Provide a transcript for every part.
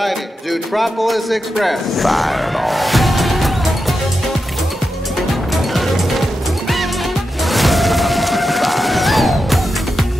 to Tropolis Express.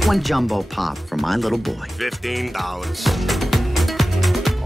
One jumbo pop for my little boy. Fifteen dollars.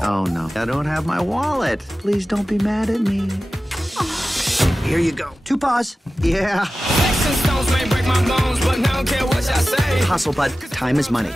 Oh no, I don't have my wallet. Please don't be mad at me. Here you go. Two paws. Yeah. Some stones may break my bones, but don't care what say. Hustle, bud. Time is money.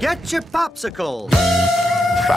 Y'all boys don't learn that the shit go right here don't play. Get your popsicle.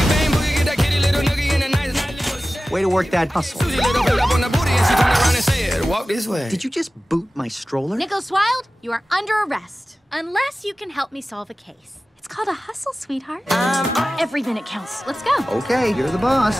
Bang, boogie, get that kitty little noogie in a nice, nice little shack. Way to work that hustle. Susie little pull up on the booty and she turned around and said, walk this way. Did you just boot my stroller? Nicholas Wilde, you are under arrest. Unless you can help me solve a case. It's called a hustle, sweetheart. Um, Every minute counts. Let's go. Okay, you're the boss.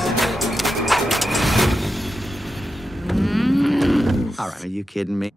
All right, are you kidding me?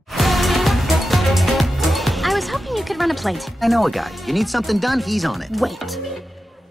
I was hoping you could run a plate. I know a guy. You need something done, he's on it. Wait.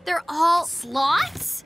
They're all sloths?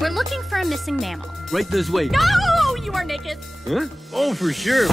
We're looking for a missing mammal. Right this way. No! You are naked. Huh? Oh, for sure.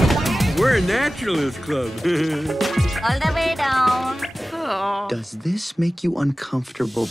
We're a naturalist club. All the way down. Oh. Does this make you uncomfortable?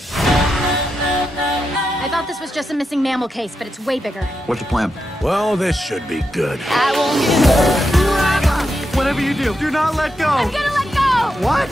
I thought this was just a missing mammal case, but it's way bigger. What's the plan? Well, this should be good. I won't get Whatever you do, do not let go. I'm gonna let go! What?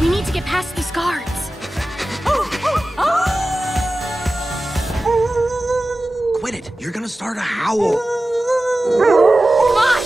We need to get past these guards. Quit it. You're gonna start a howl. Come on!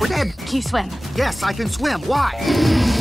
We're dead. Can you swim? Yes, I can swim. Why?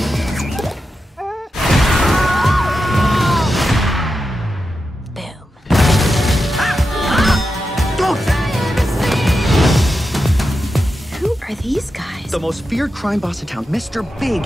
These guys? The most feared crime boss in town, Mr. Big.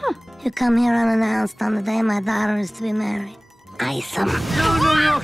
Huh. You come here unannounced on the day my daughter is to be married. Awesome. Daddy!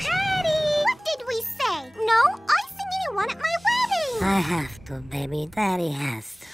What did we say? No icing anyone at my wedding! I have to, baby. Daddy has to.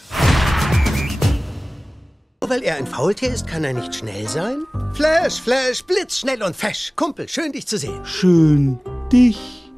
Nur weil er ein Faultier ist, kann er nicht schnell sein? Flash, Flash, blitzschnell und fesch. Kumpel, schön dich zu sehen. Schön, dich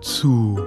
zu